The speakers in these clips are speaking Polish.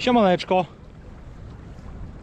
Siemaneczko.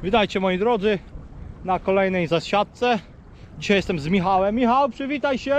Witajcie moi drodzy na kolejnej zasiadce. Dzisiaj jestem z Michałem. Michał, przywitaj się.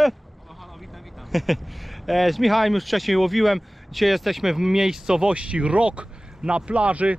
Halo, witam, witam. E, Z Michałem już wcześniej łowiłem. Dzisiaj jesteśmy w miejscowości Rock na plaży.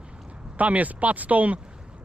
Tam jest Padstone,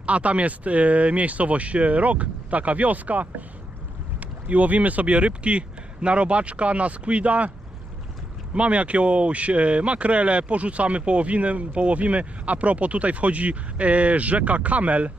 a tam jest e, miejscowość e, Rock, taka wioska. I łowimy sobie rybki na robaczka, na squida. Mamy jakąś e, makrelę, porzucamy, połowiny, połowimy. A propos, tutaj wchodzi e, rzeka Kamel.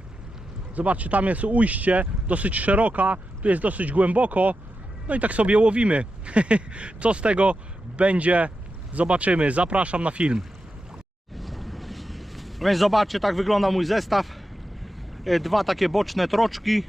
Zobaczcie, tam jest ujście, dosyć szeroka, tu jest dosyć głęboko. No i tak sobie łowimy. Co z tego będzie, zobaczymy. Zapraszam na film. Więc zobaczcie, tak wygląda mój zestaw. E, Dwa takie boczne troczki.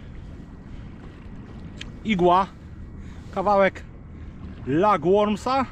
Igła. Kawałek lagwormsa.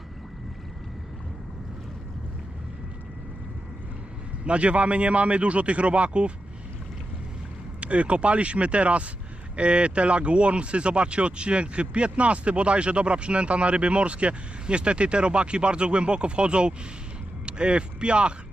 Nadziewamy, nie mamy dużo tych robaków. Y, Kopaliśmy teraz e, te lagwormsy. Zobaczcie odcinek 15 bodajże, dobra przynęta na ryby morskie. Niestety te robaki bardzo głęboko wchodzą e, w piach.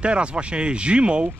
Teraz właśnie zimą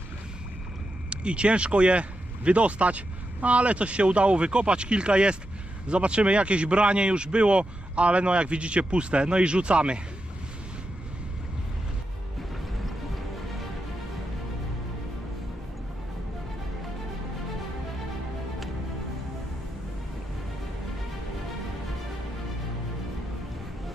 i ciężko je wydostać, no, ale coś się udało wykopać, kilka jest. Zobaczymy, jakieś branie już było, ale no jak widzicie puste. No i rzucamy.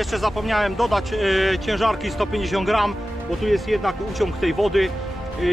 Jeszcze zapomniałem dodać e, ciężarki 150 gram, bo tu jest jednak uciąg tej wody.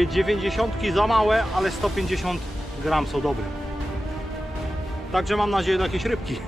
E, 90 za małe, ale 150 gram są dobre. Także mam nadzieję na jakieś rybki.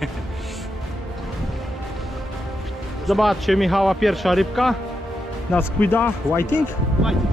Zobaczcie Michała, pierwsza rybka na squida. Whiting?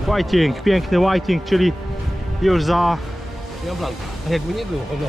Whiting, piękny whiting, czyli już za, Ja blanka. Jakby nie było, no.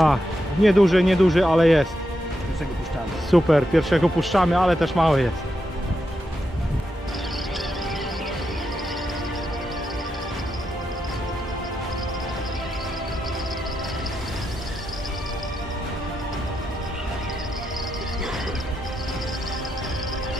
tak, nieduży, nieduży, ale jest. Pierwszego puszczamy. Super, pierwszego puszczamy, ale też mały jest.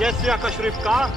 Jest tu jakaś rybka?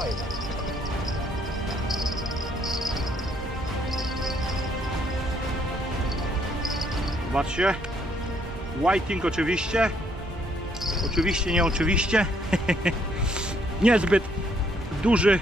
Fajny. Zobaczcie. Whiting oczywiście. Oczywiście, nie oczywiście. Niezbyt duży.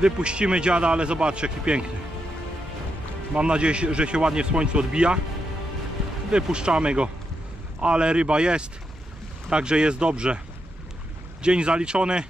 Wypuścimy dziada, ale zobaczcie jaki piękny. Mam nadzieję, że się ładnie w słońcu odbija. Wypuszczamy go. Ale ryba jest. Także jest dobrze. Dzień zaliczony.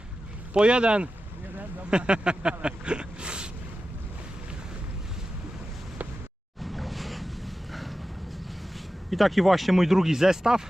Po jeden. I taki właśnie mój drugi zestaw.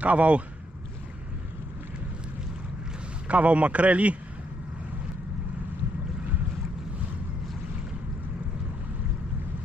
Kawał kawał makreli.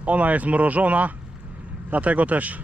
Ona jest mrożona, dlatego też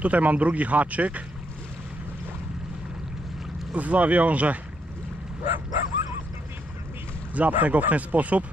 tutaj mam drugi haczyk. Zawiążę Zapnę go w ten sposób.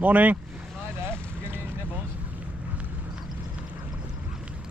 Morning.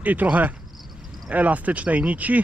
I trochę elastycznej nici.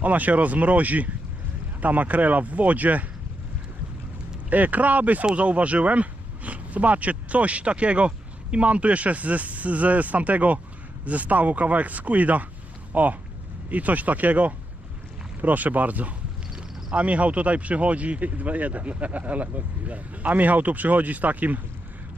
Ona się rozmrozi. Ta makrela w wodzie. E, kraby są, zauważyłem. Zobaczcie, coś takiego I mam tu jeszcze ze, ze, z tamtego zestawu kawałek squida. O, i coś takiego. Proszę bardzo. A Michał tutaj przychodzi 2-1. a Michał tu przychodzi z takim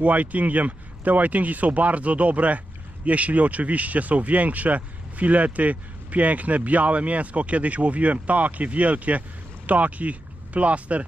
whitingiem. Te whitingi są bardzo dobre, jeśli oczywiście są większe. Filety, piękne, białe mięsko. Kiedyś łowiłem takie wielkie, taki plaster.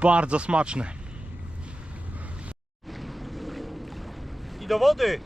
Bardzo smaczne. I do wody!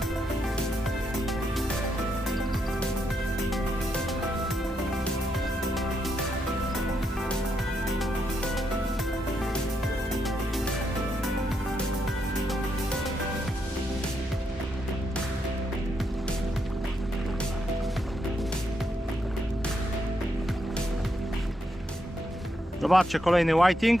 Zobaczcie, kolejny whiting,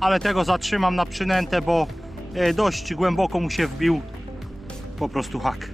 ale tego zatrzymam na przynętę, bo e, dość głęboko mu się wbił po prostu hak.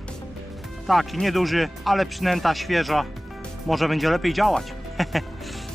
Taki nieduży, ale przynęta świeża, może będzie lepiej działać.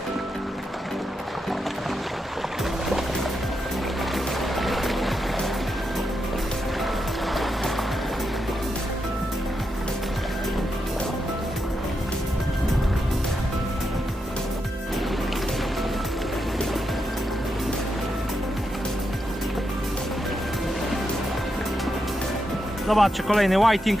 Zobaczcie, kolejny whiting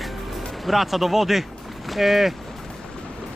wraca do wody. E,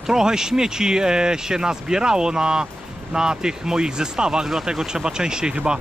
trochę śmieci e, się nazbierało na, na tych moich zestawach, dlatego trzeba częściej chyba e,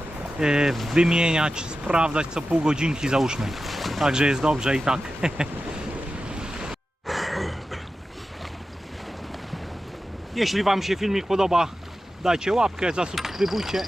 wymieniać, sprawdzać co pół godzinki załóżmy. Także jest dobrze i tak. Jeśli Wam się filmik podoba, dajcie łapkę, zasubskrybujcie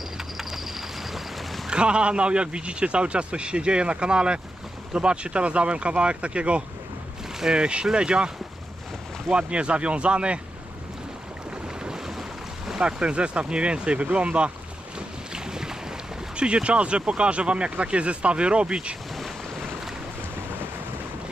kanał. Jak widzicie, cały czas coś się dzieje na kanale. Zobaczcie, teraz dałem kawałek takiego e, śledzia, ładnie zawiązany. Tak ten zestaw mniej więcej wygląda. Przyjdzie czas, że pokażę Wam jak takie zestawy robić.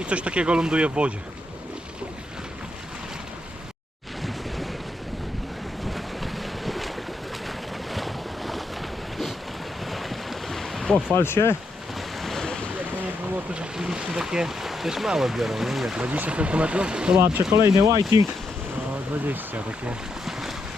I coś takiego ląduje w wodzie. Pochwal się. To rzeczywiście takie dość małe biorą, nie wiem, 20 cm? Zobaczcie, kolejny whiting. No 20 takie.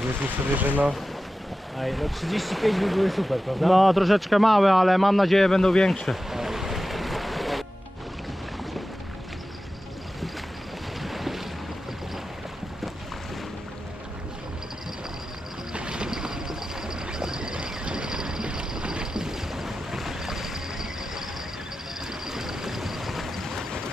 Powiedzmy sobie, że no... Aj, no 35 by były super, prawda? No troszeczkę małe, ale mam nadzieję będą większe.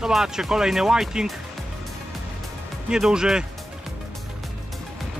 Zobaczcie, kolejny whiting. Nieduży.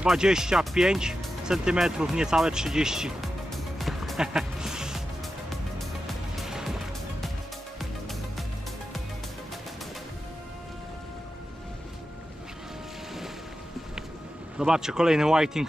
25 cm, niecałe 30. Zobaczcie, kolejny whiting.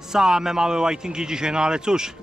Same małe whitingi dzisiaj, no ale cóż,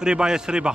ryba jest ryba.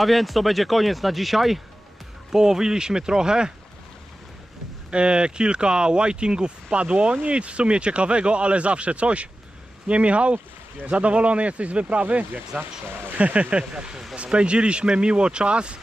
A więc to będzie koniec na dzisiaj. Połowiliśmy trochę. E, kilka whitingów wpadło. Nic w sumie ciekawego, ale zawsze coś. Nie Michał? Zadowolony jesteś z wyprawy? Jak zawsze. Spędziliśmy miło czas.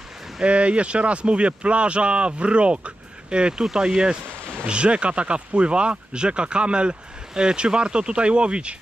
E, jeszcze raz mówię, plaża Wrok. E, tutaj jest rzeka taka wpływa, rzeka Kamel. E, czy warto tutaj łowić?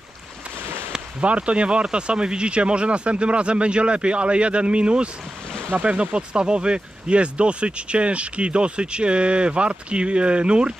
Warto, nie warto, sami widzicie, może następnym razem będzie lepiej, ale jeden minus, na pewno podstawowy, jest dosyć ciężki, dosyć e, wartki e, nurt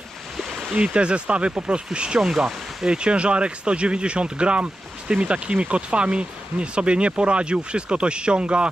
i te zestawy po prostu ściąga. E, ciężarek 190 gram z tymi takimi kotwami sobie nie poradził, wszystko to ściąga.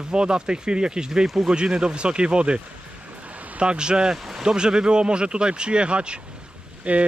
Woda w tej chwili jakieś 2,5 godziny do wysokiej wody. Także dobrze by było może tutaj przyjechać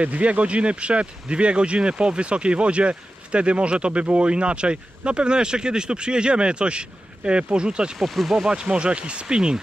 dwie godziny przed, dwie godziny po wysokiej wodzie. Wtedy może to by było inaczej. Na pewno jeszcze kiedyś tu przyjedziemy, coś e, porzucać, popróbować, może jakiś spinning.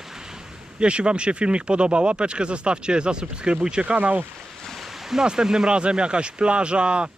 Jeśli Wam się filmik podoba, łapeczkę zostawcie, zasubskrybujcie kanał. Następnym razem jakaś plaża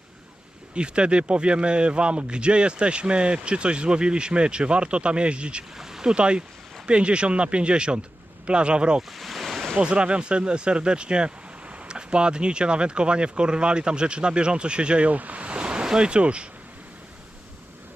i wtedy powiemy Wam, gdzie jesteśmy, czy coś złowiliśmy, czy warto tam jeździć. Tutaj 50 na 50, plaża w rok. Pozdrawiam serdecznie. Wpadnijcie na wędkowanie w Kornwali, tam rzeczy na bieżąco się dzieją. No i cóż,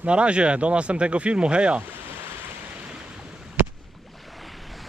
na razie, do następnego filmu, heja!